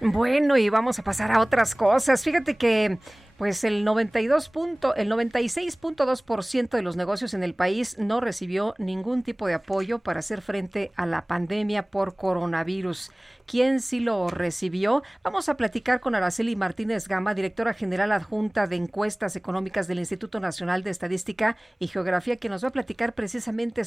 Bueno, y vamos a pasar a otras cosas. Fíjate que pues el 92 punto, el 96.2% de los negocios en el país no recibió ningún tipo de apoyo para hacer frente a la pandemia por coronavirus. ¿Quién sí lo recibió? Vamos a platicar con Araceli Martínez Gama, directora general adjunta de encuestas económicas del Instituto Nacional de Estadística y Geografía, que nos va a platicar precisamente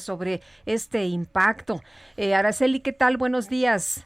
sobre este impacto. Eh, Araceli, ¿qué tal? Buenos días.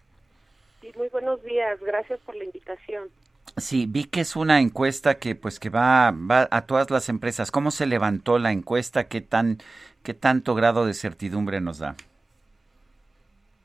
Sí, muy buenos días. Gracias por la invitación. Sí, vi que es una encuesta que pues que va, va a todas las empresas. ¿Cómo se levantó la encuesta? ¿Qué tan qué tanto grado de certidumbre nos da?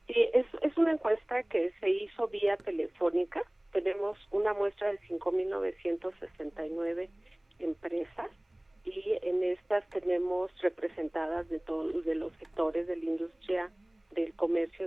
Sí, es, es una encuesta que se hizo vía telefónica. Tenemos una muestra de 5.969 empresas y en estas tenemos representadas de todos de los sectores de la industria del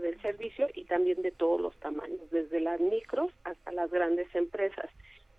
del servicio y también de todos los tamaños, desde las micros hasta las grandes empresas.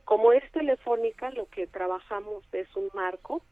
Como es telefónica, lo que trabajamos es un marco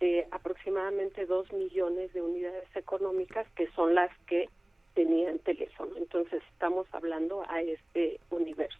de aproximadamente dos millones de unidades económicas que son las que tenían teléfono. Entonces estamos hablando a este universo.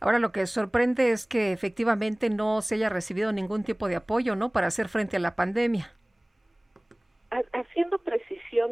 Ahora lo que sorprende es que efectivamente no se haya recibido ningún tipo de apoyo, ¿no? Para hacer frente a la pandemia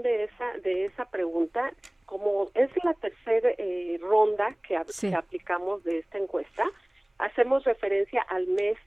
de esa de esa pregunta, como es la tercera eh, ronda que, aplicamos de esta encuesta, hacemos referencia al mes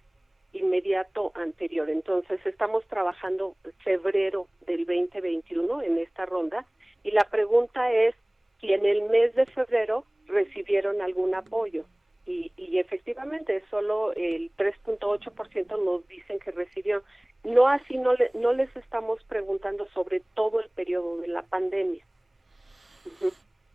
inmediato anterior. Entonces, estamos trabajando febrero del 2021 en esta ronda y la pregunta es si en el mes de febrero recibieron algún apoyo. Y, y efectivamente, solo el 3.8% nos dicen que recibieron. No así, no, le, no les estamos preguntando sobre todo el periodo de la pandemia.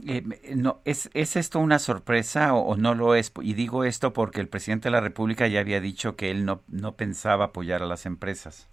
Eh, no, ¿es, ¿Es esto una sorpresa o, no lo es? Y digo esto porque el presidente de la República ya había dicho que él no, no pensaba apoyar a las empresas.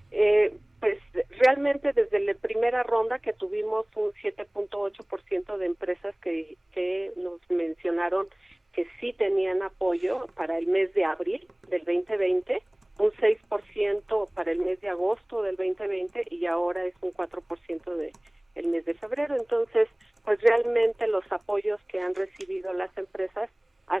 Eh, pues realmente desde la primera ronda que tuvimos un 7.8% de empresas que, que nos mencionaron que sí tenían apoyo para el mes de abril del 2020, un 6% para el mes de agosto del 2020 y ahora es un 4% de el mes de febrero. Entonces, pues realmente los apoyos que han recibido las empresas ha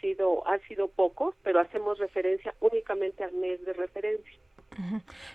sido ha sido poco, pero hacemos referencia únicamente al mes de referencia.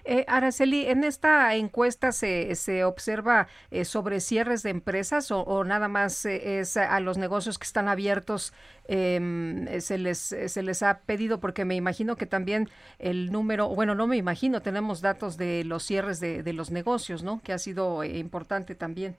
Eh, Araceli, ¿en esta encuesta se, se observa eh, sobre cierres de empresas o, nada más eh, es a los negocios que están abiertos em, se, les, se les ha pedido? Porque me imagino que también el número, bueno, no me imagino, tenemos datos de los cierres de, de los negocios, ¿no? Que ha sido importante también.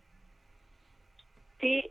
Sí,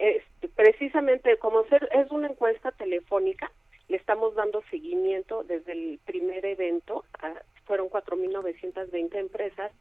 precisamente como ser, es una encuesta telefónica, le estamos dando seguimiento desde el primer evento, fueron 4.920 empresas,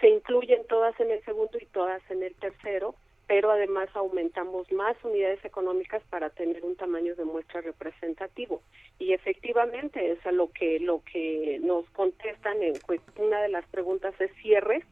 se incluyen todas en el segundo y todas en el tercero, pero además aumentamos más unidades económicas para tener un tamaño de muestra representativo. Y efectivamente es a lo que lo que nos contestan en una de las preguntas es cierres,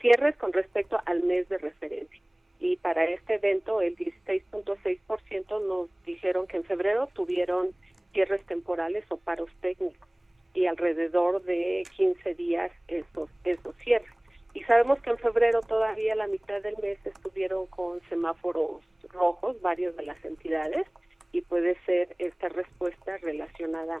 cierres con respecto al mes de referencia. Y para este evento el 16.6% nos dijeron que en febrero tuvieron cierres temporales o paros técnicos y alrededor de 15 días esos, esos cierres. Y sabemos que en febrero todavía la mitad del mes estuvieron con semáforos rojos, varios de las entidades, y puede ser esta respuesta relacionada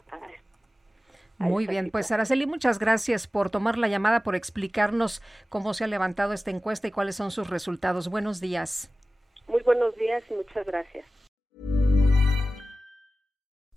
a muy bien, pues Araceli, muchas gracias por tomar la llamada, por explicarnos cómo se ha levantado esta encuesta y cuáles son sus resultados. Buenos días. Muy buenos días y muchas gracias.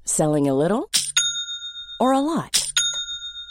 Selling a little or a lot.